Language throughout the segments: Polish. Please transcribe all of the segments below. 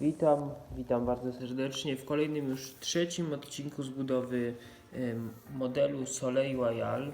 Witam, witam bardzo serdecznie w kolejnym już trzecim odcinku z budowy modelu Soleil Royal.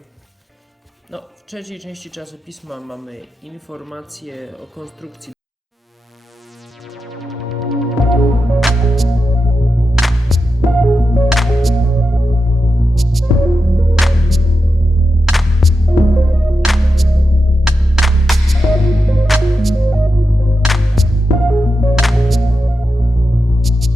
No, w trzeciej części czasopisma mamy informacje o konstrukcji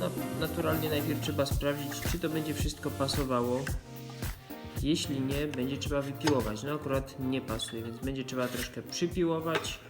No, naturalnie najpierw trzeba sprawdzić, czy to będzie wszystko pasowało. Jeśli nie, będzie trzeba wypiłować. No akurat nie pasuje, więc będzie trzeba troszkę przypiłować,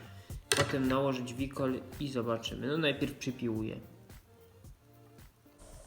potem nałożyć wikol i zobaczymy. No najpierw przypiłuję.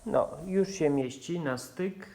No, już się mieści na styk.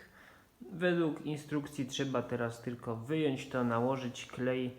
Według instrukcji trzeba teraz tylko wyjąć to, nałożyć klej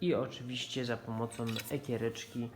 i oczywiście za pomocą ekiereczki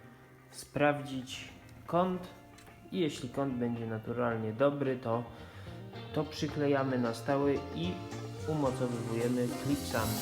sprawdzić kąt. I jeśli kąt będzie naturalnie dobry, to, to przyklejamy na stałe i umocowujemy klipsami.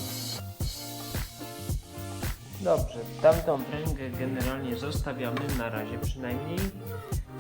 Dobrze, tamtą pręgę generalnie zostawiamy na razie przynajmniej.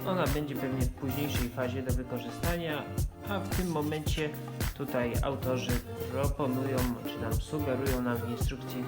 Ona będzie pewnie w późniejszej fazie do wykorzystania, a w tym momencie tutaj autorzy proponują, czy nam sugerują nam w instrukcji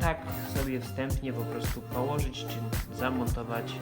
tak sobie wstępnie po prostu położyć, czy zamontować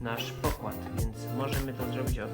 nasz pokład, więc możemy to zrobić, o,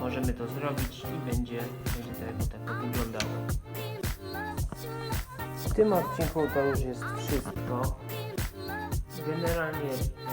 możemy to zrobić i będzie, będzie to tak to wyglądało. W tym odcinku to już jest wszystko. Generalnie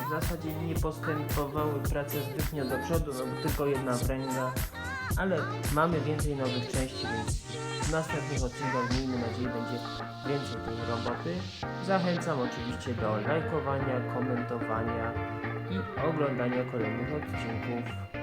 w zasadzie nie postępowały prace zbytnio do przodu, no bo tylko jedna pręga, ale mamy więcej nowych części, więc w następnych odcinkach miejmy nadzieję będzie więcej tej roboty. Zachęcam oczywiście do lajkowania, komentowania i oglądania kolejnych odcinków.